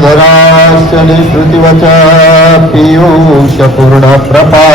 धराशनि श्रुतिवच पीयूषपूर्ण प्रपा।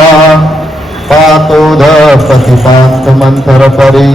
पातोध पतिपान्त मंथर परि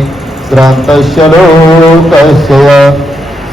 श्रान्तस्य लोकस्य।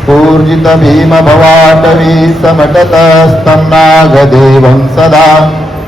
ऊर्जित भीम भवाटवी समटतस्तन्नागदेवं सदा।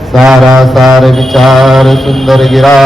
सारासार विचार सुंदर गिरा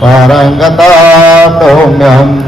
पारंगता सौम्यहम्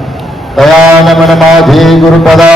तया नमन माझे गुरुपदा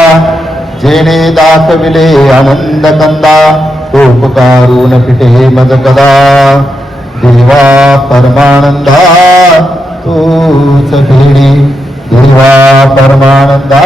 जेणे दाखविले आनंद कंदा उपकारून पिठे मज कदा। देवा परमानंदा तूच भेडी देवा परमानंदा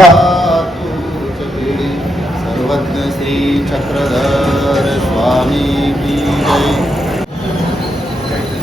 सर्वज्ञ श्री चक्रधर स्वामी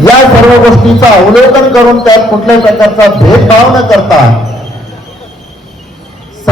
या सर्व गोष्टीचं अवलोकन करून त्यात कुठल्याही प्रकारचा भेदभाव न करता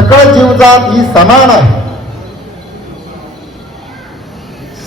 सकळ जीवजात ही समान आहे.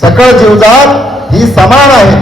सकळ जीवजात ही समान आहे.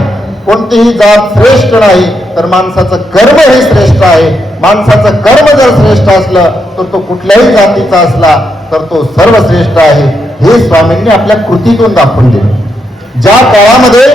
कोणतीही जात श्रेष्ठ नाही तर माणसाचं कर्म हे श्रेष्ठ आहे. माणसाचं कर्म जर श्रेष्ठ असलं तर तो कुठल्याही जातीचा असला तर तो सर्वश्रेष्ठ आहे. हे स्वामींनी आपल्या कृतीतून दाखवून दिले. ज्या काळामध्ये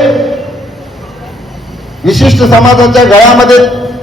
विशिष्ट समाजाच्या गळ्यामध्ये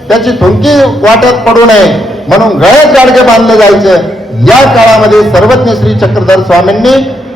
त्याची थुंकी वाट्यात पडू नये म्हणून गळ्यात गाडगे बांधलं जायचं या काळामध्ये सर्वज्ञ श्री चक्रधर स्वामींनी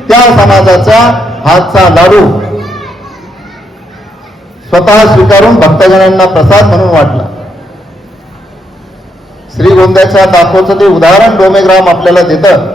त्या समाजाचा हातचा लाडू स्वतः स्वीकारून भक्तजनांना प्रसाद म्हणून वाटला. श्रीगोंद्याच्या दाखवचं ते उदाहरण डोमेग्राम आपल्याला देतं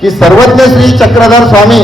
की सर्वज्ञ श्री चक्रधर स्वामी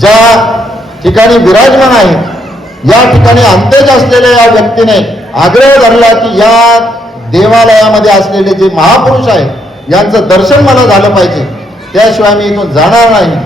ज्या ठिकाणी विराजमान आहे या ठिकाणी अंत्यज असलेल्या या व्यक्तीने आग्रह धरला की या देवालयामध्ये असलेले जे महापुरुष आहेत यांचं दर्शन मला झालं पाहिजे. त्याशिवाय मी इथून जाणार नाही.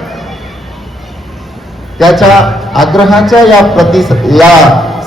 त्याच्या आग्रहाच्या या प्रति या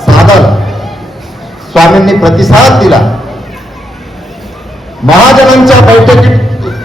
साधन स्वामींनी प्रतिसाद दिला. महाजनांच्या बैठकी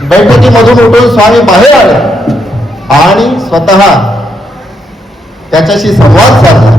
बैठकीमधून उठून स्वामी बाहेर आले आणि स्वतः त्याच्याशी संवाद साधला.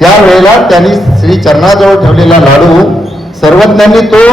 त्यावेळेला त्यांनी श्री चरणाजवळ ठेवलेला लाडू सर्वज्ञांनी तो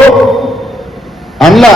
आणला.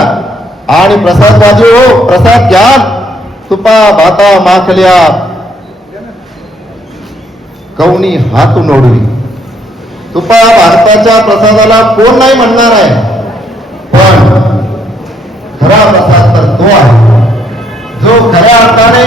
आणि प्रसाद बाजू हो प्रसाद घ्या. तुपा भाता माखल्या. कवनी हातून ओढली. तुपा भारताच्या प्रसादाला कोण नाही म्हणणार आहे? पण खरा प्रसाद तर तो आहे. जो खऱ्या अर्थाने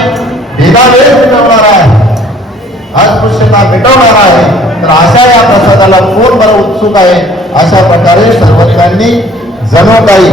भेदाभेद मिटवणार आहे अस्पृश्यता मिटवणार आहे तर अशा या प्रसादाला कोण बरं उत्सुक आहे? अशा प्रकारे सर्वज्ञांनी जणू काही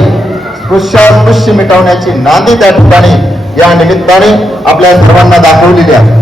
स्पृश्यास्पृश्य मिटवण्याची नांदी त्या ठिकाणी या निमित्ताने आपल्या सर्वांना दाखवलेली आहे.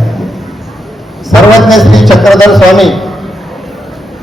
सर्वज्ञ श्री चक्रधर स्वामी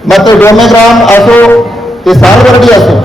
मग ते डोमेग्राम असो ते सालवर्डी असो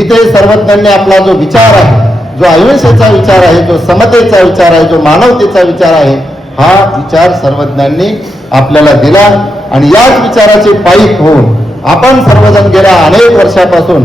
इथे सर्वज्ञांनी आपला जो विचार आहे जो अहिंसेचा विचार आहे जो समतेचा विचार आहे जो मानवतेचा विचार आहे हा विचार सर्वज्ञांनी आपल्याला दिला आणि याच विचाराचे पायिक होऊन आपण सर्वजण गेल्या अनेक वर्षापासून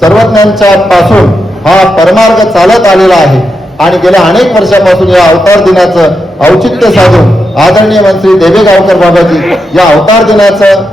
सर्वज्ञांच्या पासून हा परमार्ग चालत आलेला आहे. आणि गेल्या अनेक वर्षापासून या अवतार दिनाचं औचित्य साधून आदरणीय मंत्री देवे गावकर बाबाजी या अवतार दिनाचं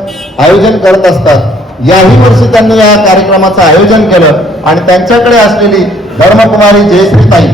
आयोजन करत असतात. याही वर्षी त्यांनी या कार्यक्रमाचं आयोजन केलं आणि त्यांच्याकडे असलेली धर्मकुमारी जयश्रीताई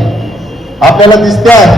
आपल्याला दिसते आहे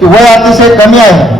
की वय अतिशय कमी आहे.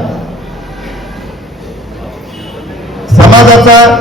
समाजाचा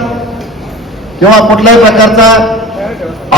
किंवा कुठल्याही प्रकारचा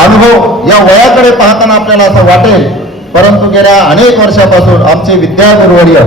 अनुभव या वयाकडे पाहताना आपल्याला असं वाटेल. परंतु गेल्या अनेक वर्षापासून आमचे विद्यागुरुवर्य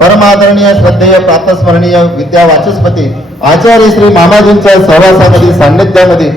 परमादरणीय श्रद्धेय प्रातस्मरणीय विद्या वाचस्पती आचार्य श्री मामाजींच्या सहवासामध्ये सान्निध्यामध्ये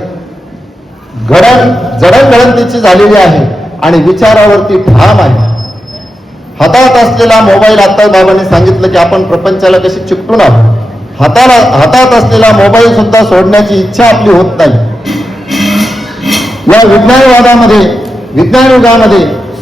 घडण जडणघडणतीची झालेली आहे आणि विचारावरती ठाम आहे. हातात असलेला मोबाईल आता बाबांनी सांगितलं की आपण प्रपंचाला कशी चिकटून आहोत हाताला हातात असलेला मोबाईल सुद्धा सोडण्याची इच्छा आपली होत नाही. या विज्ञानवादामध्ये विज्ञान युगामध्ये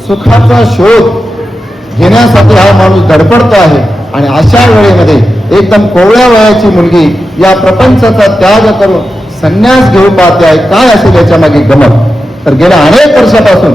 सुखाचा शोध घेण्यासाठी हा माणूस धडपडतो आहे. आणि अशा वेळेमध्ये एकदम कोवळ्या वयाची मुलगी या प्रपंचाचा त्याग करून संन्यास घेऊ पाहते आहे काय असेल याच्या मागे गमत? तर गेल्या अनेक वर्षापासून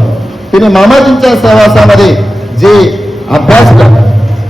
तिने मामाजींच्या सहवासामध्ये जे अभ्यास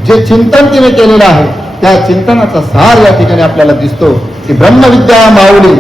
जे चिंतन तिने केलेलं आहे त्या चिंतनाचा सार या ठिकाणी आपल्याला दिसतो की ब्रह्मविद्या माऊली.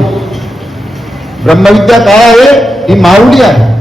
ब्रह्मविद्या काय आहे? ही माऊली आहे.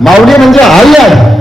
माऊली म्हणजे आई आहे.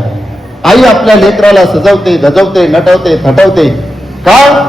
आई आपल्या लेकराला सजवते धजवते नटवते थटवते. का?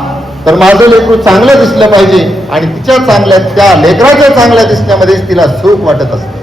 तर माझं लेकरू चांगलं दिसलं पाहिजे आणि तिच्या चांगल्या त्या लेकराच्या चांगल्या दिसण्यामध्येच तिला सुख वाटत असते.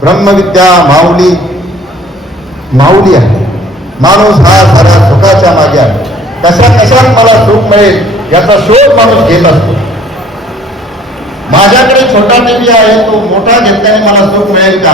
ब्रह्मविद्या माऊली माऊली आहे. माणूस हा साऱ्या कशा मला सुख मिळेल याचा शोध माणूस घेत असतो. माझ्याकडे छोटा टीव्ही आहे तो मोठा घेतल्याने मला सुख मिळेल का?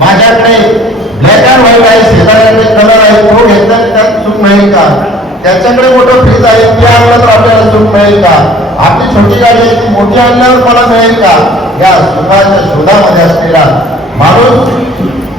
माझ्याकडे ब्लॅक अँड व्हाईट आहे शेजाऱ्याकडे कलर आहे तो घेतल्याने त्यात सुख मिळेल का? त्याच्याकडे मोठं फ्रीज आहे ते आणलं तर आपल्याला सुख मिळेल का? आपली छोटी गाडी आहे ती मोठी आणल्यावर मला मिळेल का? या सुखाच्या शोधामध्ये असलेला माणूस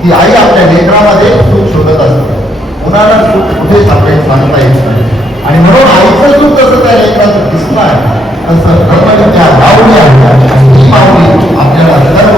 ती आई आपल्या लेकरामध्ये सुख शोधत असते. कुणाला सुख कुठेच आपल्याला सांगता येत नाही. आणि म्हणून आईचं सुख कसं त्या लेकराचं दिसणार आहे तसं त्या माऊली आहे आणि ही माऊली आपल्याला सर्व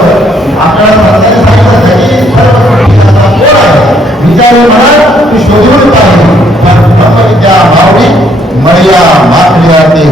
आपल्याला सरकारी सांगितलं सर्व सृष्टीचा कोण आहे? विचार म्हणा तू शोधून पाहिजे पण ब्रह्मविद्या माऊली मर्या मातल्या ते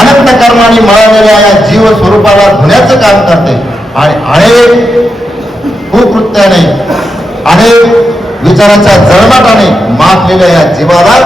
अनंत कर्माने मिळालेल्या या जीव स्वरूपाला धुण्याचं काम करते. आणि अनेक कुकृत्याने अनेक विचाराच्या जळमाटाने माखलेल्या या जीवाला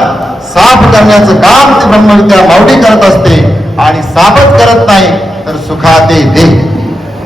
साफ करण्याचं काम ते ब्रह्मविद्या मावडी करत असते आणि साफच करत नाही तर सुखाते दे.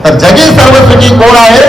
तर जगी सर्वसुखी कोण आहे?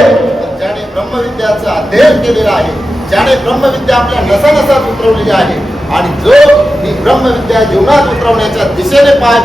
ज्याने ब्रह्मविद्याचं अध्ययन केलेलं आहे ज्याने ब्रह्मविद्या आपल्या नसानसात उतरवलेली आहे आणि जो ही ब्रह्मविद्या जीवनात उतरवण्याच्या दिशेने पाय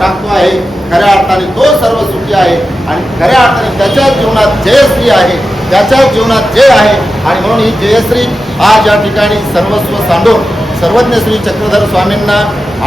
टाकतो आहे खऱ्या अर्थाने तो सर्व सुखी आहे आणि खऱ्या अर्थाने त्याच्या जीवनात जयश्री आहे. त्याच्या जीवनात जय आहे आणि म्हणून ही जयश्री आज या ठिकाणी सर्वस्व सांडून सर्वज्ञ श्री चक्रधर स्वामींना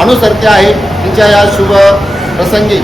अनुसरते आहे. तिच्या या शुभ प्रसंगी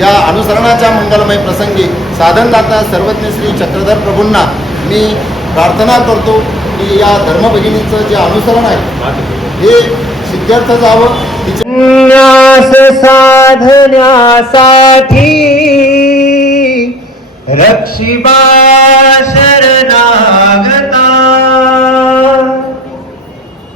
या अनुसरणाच्या मंगलमय प्रसंगी साधनदाता सर्वज्ञ श्री चक्रधर प्रभूंना मी प्रार्थना करतो की या धर्मभगिनीचं जे अनुसरण आहे हे सिद्धार्थ जावं. तिच्या साधण्यासाठी रक्षिबा शरणागता।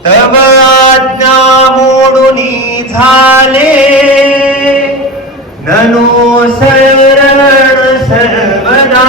तव आज्ञा मोडुनी झाले। ननो शरण सर्वदा।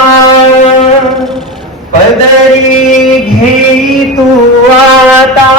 पदरी घेई तू आता।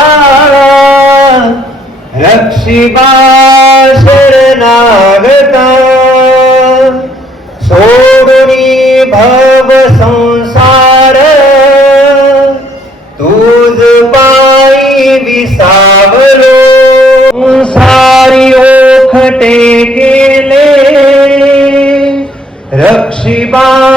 रक्षिबा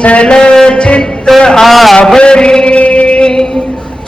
चंचल चित्त आवरी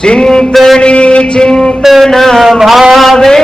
चिंतनी चिंतन भावे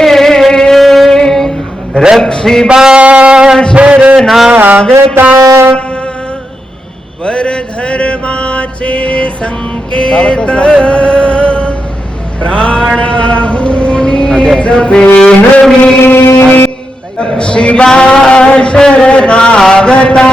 रक्षिबा शरणागता। परधर्माचे संकेत प्राणहुनी जपेनवी रक्षिबा शरणागता।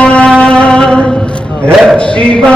रक्षिबा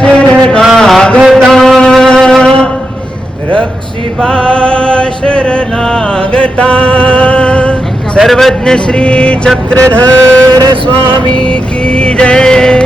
शरणागता रक्षिबा शरणागता सर्वज्ञ श्री चक्रधर स्वामी की जय।